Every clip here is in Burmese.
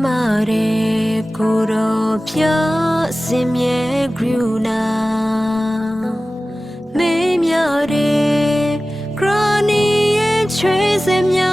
mare kuro pya simye gruna me myare krani ye chwe semya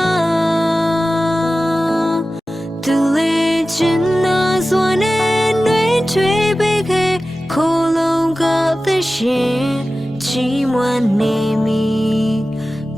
tu le chin na zwane nwe chwe bege kolong ga the shin chi mwan ne mi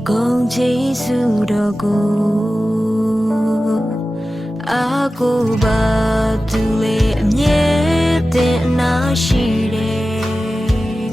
gong jesu do go အာကိုပါသူလေးအမြဲတည်းအနာရှိတယ်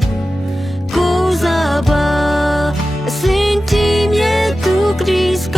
ကိုစားပါအစင်တီမြဲသူခရစ်က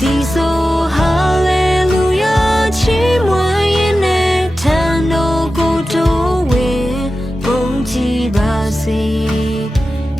ဒီဆိုဟာလေလုယာချီးမွမ်းရင်နဲ့ထန်တော်ကိုတို့ဝင်ပုံကြည့်ပါစေ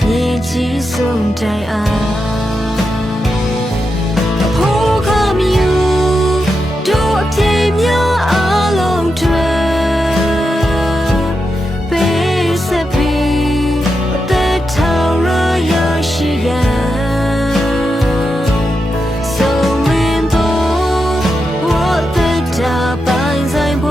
မြေကြီးဆုံးတိုင်အား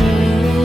you.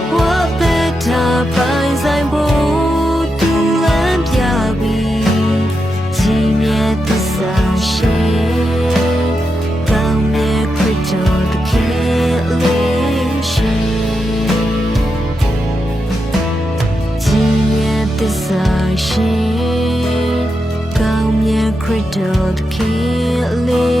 cradled, killing.